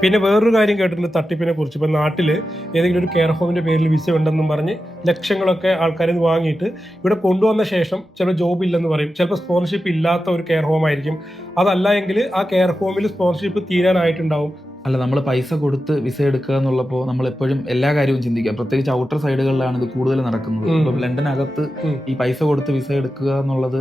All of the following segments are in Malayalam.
പിന്നെ വേറൊരു കാര്യം കേട്ടിട്ടുണ്ട് തട്ടിപ്പിനെ കുറിച്ച്. ഇപ്പം നാട്ടിൽ ഏതെങ്കിലും ഒരു കെയർ ഹോമിന്റെ പേരിൽ വിസ ഉണ്ടെന്നും പറഞ്ഞ് ലക്ഷങ്ങളൊക്കെ ആൾക്കാരിൽ നിന്ന് വാങ്ങിയിട്ട് ഇവിടെ കൊണ്ടുവന്ന ശേഷം ചിലപ്പോൾ ജോബ് ഇല്ലെന്ന് പറയും. ചിലപ്പോൾ സ്പോൺസർഷിപ്പ് ഇല്ലാത്ത ഒരു കെയർ ഹോം ആയിരിക്കും. അതല്ല എങ്കിൽ ആ കെയർ ഹോമിൽ സ്പോൺസർഷിപ്പ് തീരാനായിട്ടുണ്ടാവും. അല്ല നമ്മൾ പൈസ കൊടുത്ത് വിസ എടുക്കുക എന്നുള്ളപ്പോൾ നമ്മൾ എപ്പോഴും എല്ലാ കാര്യവും ചിന്തിക്കുക. പ്രത്യേകിച്ച് ഔട്ടർ സൈഡുകളിലാണ് ഇത് കൂടുതൽ നടക്കുന്നത്. ഇപ്പം ലണ്ടനകത്ത് അകത്ത് ഈ പൈസ കൊടുത്ത് വിസ എടുക്കുക എന്നുള്ളത്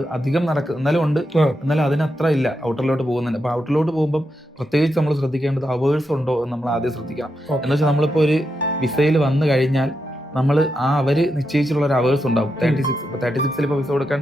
അധികം നടക്കുക എന്നാലും ഉണ്ട്. എന്നാലും അതിനത്ര ഇല്ല. ഔട്ടറിലോട്ട് പോകുന്നതിന്. അപ്പൊ ഔട്ടറിലോട്ട് പോകുമ്പോൾ പ്രത്യേകിച്ച് നമ്മൾ ശ്രദ്ധിക്കേണ്ടത് അവേഴ്സ് ഉണ്ടോ എന്ന് നമ്മൾ ആദ്യം ശ്രദ്ധിക്കാം എന്നുവെച്ചാൽ എന്ന് വെച്ചാൽ നമ്മളിപ്പോൾ ഒരു വിസയിൽ വന്നു കഴിഞ്ഞാൽ നമ്മൾ ആ അവർ നിശ്ചയിച്ചിട്ടുള്ള ഒരു അവേഴ്സ് ഉണ്ടാവും. തേർട്ടി സിക്സ് തേർട്ടി സിക്സിൽ ഇപ്പൊ വിസ കൊടുക്കാൻ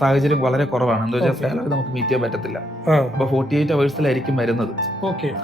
സാഹചര്യം വളരെ കുറവാണ്. എന്താ വെച്ചാൽ സാലറി നമുക്ക് മീറ്റ് ചെയ്യാൻ പറ്റത്തില്ല. അപ്പൊ ഫോർട്ടി എയ്റ്റ് അവേഴ്സിലായിരിക്കും വരുന്നത്.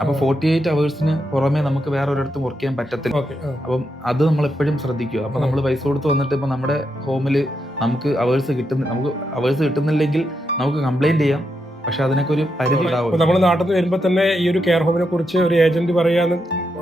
അപ്പൊ ഫോർട്ടി എയ്റ്റ് അവേഴ്സിന് പുറമെ നമുക്ക് വേറെ ഒരിടത്തും വർക്ക് ചെയ്യാൻ പറ്റത്തില്ല. അപ്പം അത് നമ്മൾ എപ്പോഴും ശ്രദ്ധിക്കുക. അപ്പൊ നമ്മൾ പൈസ കൊടുത്ത് വന്നിട്ട് ഇപ്പൊ നമ്മുടെ ഹോമിൽ നമുക്ക് അവേഴ്സ് കിട്ടുന്ന നമുക്ക് അവേഴ്സ് കിട്ടുന്നില്ലെങ്കിൽ നമുക്ക് കംപ്ലൈന്റ് ചെയ്യാം. പക്ഷെ അതിനൊക്കെ ഒരു പരിധി ഉണ്ടാവും നമ്മൾ നാട്ടിൽ നിന്ന് വരുമ്പോൾ തന്നെ ഈ ഒരു കെയർ ഹോമിനെ കുറിച്ച് ഒരു ഏജന്റ് പറയാന്ന്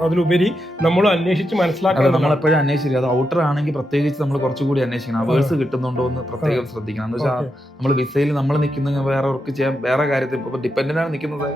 അതിലുപരി നമ്മൾ അന്വേഷിച്ച് മനസ്സിലാക്കണം നമ്മൾ എപ്പോഴും അന്വേഷിക്കുക അത് ഔട്ടർ ആണെങ്കിൽ പ്രത്യേകിച്ച് നമ്മൾ കുറച്ചുകൂടി അന്വേഷിക്കണം. അവേഴ്സ് കിട്ടുന്നുണ്ടോ എന്ന് പ്രത്യേകം ശ്രദ്ധിക്കണം. എന്ന് വെച്ചാൽ നമ്മൾ വിസയിൽ നമ്മൾ നിൽക്കുന്ന വേറെ വർക്ക് ചെയ്യാൻ വേറെ കാര്യത്തിൽ ഇപ്പൊ ഡിപ്പെൻഡന്റ് ആണ് നിൽക്കുന്നത്.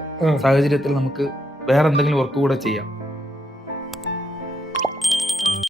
സാഹചര്യത്തിൽ നമുക്ക് വേറെ എന്തെങ്കിലും വർക്ക് കൂടെ ചെയ്യാം.